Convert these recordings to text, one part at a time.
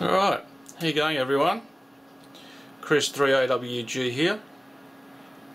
Alright, how you going everyone? Chris 3AWG here.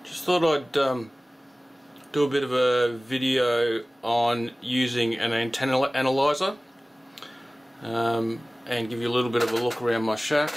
Just thought I'd um, do a bit of a video on using an antenna analyzer um, and give you a little bit of a look around my shack.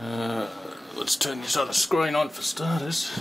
Uh, let's turn this other screen on for starters.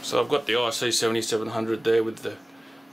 So I've got the IC7700 there with the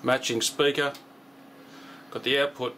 matching speaker. Got the output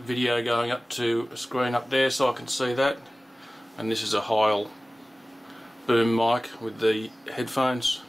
video going up to a screen up there so I can see that. And this is a Heil boom mic with the headphones.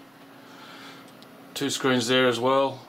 Two screens there as well.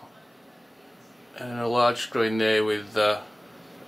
And a large screen there with uh,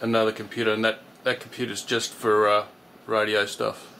another computer and that that computer's just for uh, radio stuff.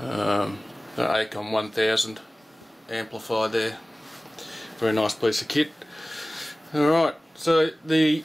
Um, an Acom 1000 amplifier there. Very nice piece of kit. Alright so the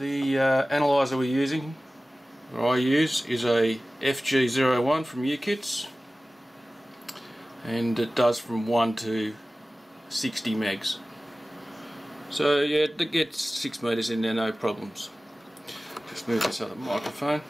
The uh, analyzer we're using, or I use, is a FG01 from YouKits and it does from 1 to 60 megs. So yeah, it gets 6 meters in there, no problems. Just move this other microphone.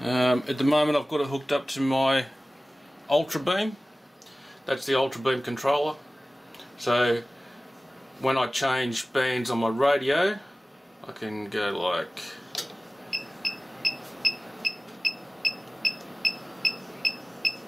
Um, at the moment I've got it hooked up to my Ultra Beam. That's the Ultra Beam controller. So when I change bands on my radio, I can go like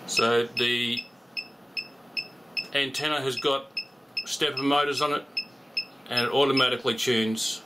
so the antenna has got stepper motors on it and it automatically tunes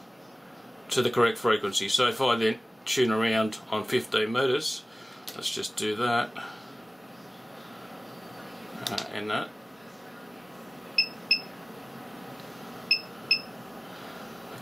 to the correct frequency. So if I then tune around on 15 meters let's just do that uh, and that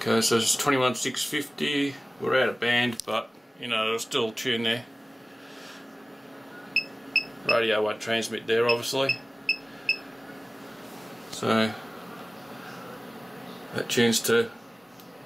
Okay, so it's 21650. We're out of band, but you know, it'll still tune there. Radio won't transmit there, obviously. So that tunes to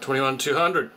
21200.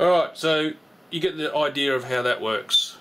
Alright, so you get the idea of how that works.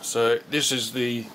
So this is the.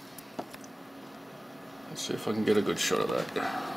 Let's see if I can get a good shot of that.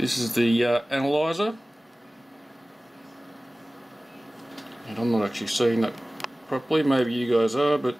This is the uh, analyzer. And I'm not actually seeing that properly, maybe you guys are, but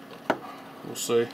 we'll see.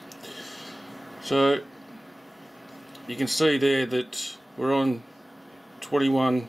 So you can see there that we're on 21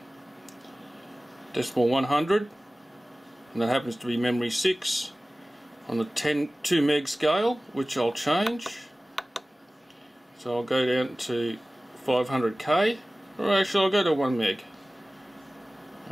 decimal 100 and that happens to be memory 6 on the 10 2 meg scale which I'll change so I'll go down to 500k or actually I'll go to 1 meg.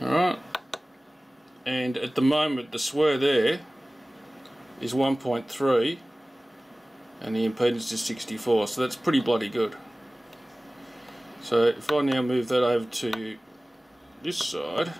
Alright. And at the moment the SWR there is 1.3 and the impedance is 64 so that's pretty bloody good. So if I now move that over to this side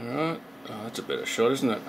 Alright, oh, that's a better shot isn't it?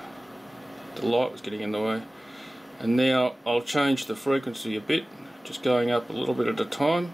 The light was getting in the way and now I'll change the frequency a bit just going up a little bit at a time.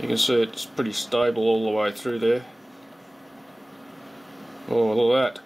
You can see it's pretty stable all the way through there. Oh look at that.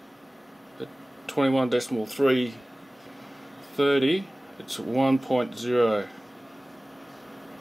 At 21 decimal 330 it's 1.0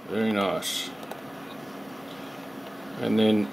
very nice. And then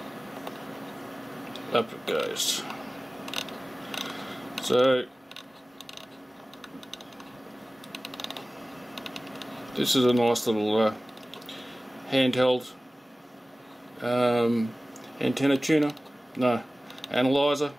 up it goes so this is a nice little uh, handheld um, antenna tuner, no, analyzer.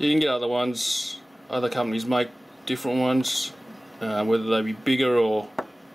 You can get other ones, other companies make different ones, uh, whether they be bigger or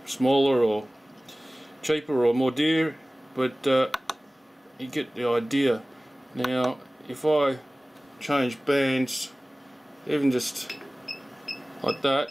smaller or cheaper or more dear, but uh, you get the idea. Now, if I change bands even just like that.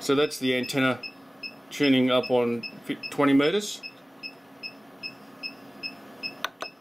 So that's the antenna tuning up on 20 meters.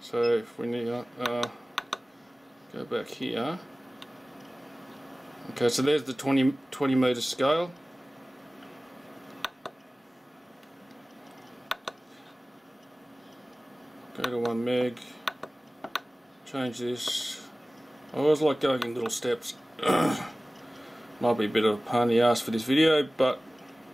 So if we need uh, go back here. Okay so there's the 20 20 meter scale. Go to 1 meg change this. I always like going in little steps. Might be a bit of a pain in the ass for this video but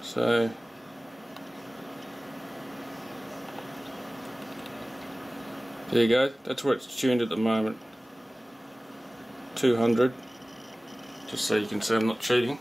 so there you go. That's where it's tuned at the moment. 200 just so you can see I'm not cheating.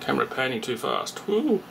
Camera panning too fast. Woo.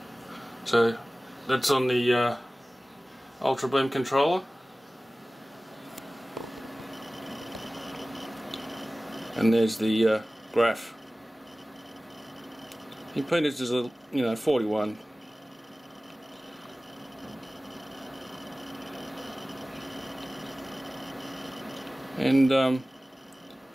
so that's on the uh, ultra beam controller and there's the uh, graph. Impedance is a you know 41 and um,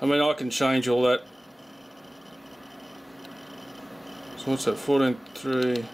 I mean I can change all that. So what's that 14.3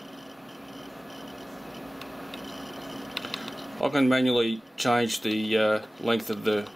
I can manually change the uh, length of the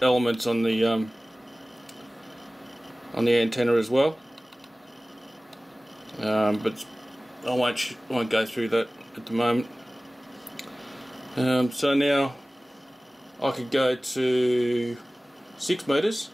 elements on the um, on the antenna as well. Um, but I won't, won't go through that at the moment. Um, so now I could go to 6 meters.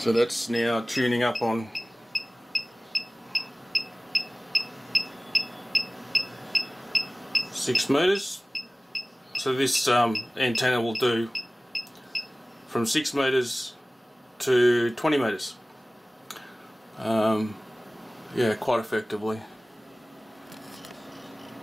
So that's now tuning up on six meters. So this um, antenna will do from 6 meters to 20 meters. Um, yeah, quite effectively.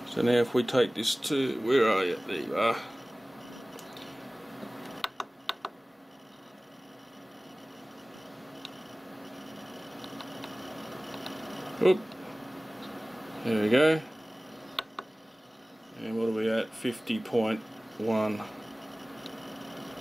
So now if we take this to, where are you? There you are. Oop. There we go. And what are we at? 50.1.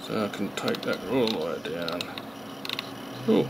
So I can take that all the way down. Oh,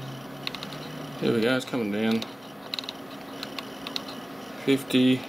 here we go, it's coming down. 50.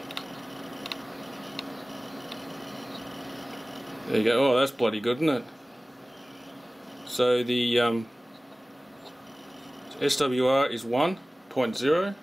There you go, oh that's bloody good isn't it? So the um, SWR is 1.0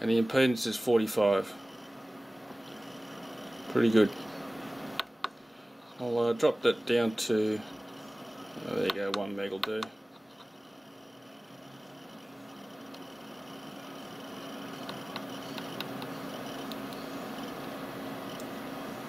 and the impedance is 45. Pretty good. I'll uh, drop that down to Oh, there you go, one meg will do.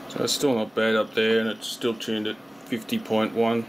So it's still not bad up there and it's still tuned at 50.1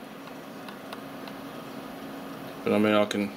but I mean I can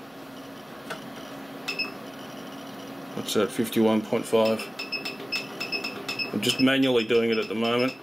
what's that 51.5 I'm just manually doing it at the moment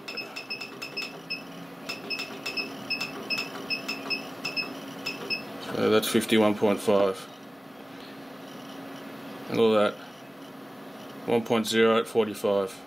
So that's 51.5. And all that. 1.0 at 45.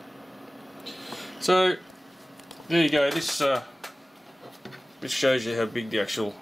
So there you go. This uh, this shows you how big the actual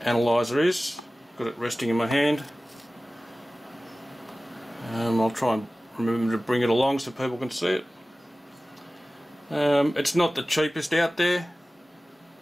analyzer is. Got it resting in my hand. Um, I'll try and remember to bring it along so people can see it. Um, it's not the cheapest out there,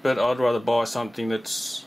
but I'd rather buy something that's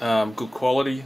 um, good quality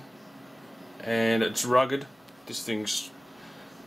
and it's rugged. This thing's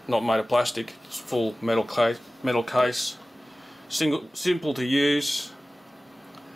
not made of plastic. It's full metal case metal case. Single simple to use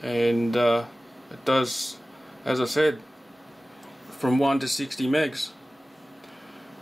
and uh, it does as I said from 1 to 60 megs.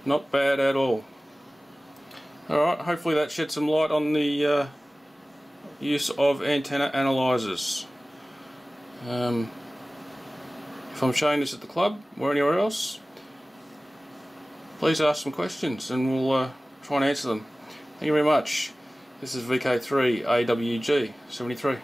Not bad at all. Alright hopefully that shed some light on the uh, use of antenna analyzers. Um, if I'm showing this at the club or anywhere else, please ask some questions and we'll uh, try and answer them. Thank you very much. This is VK3 AWG 73.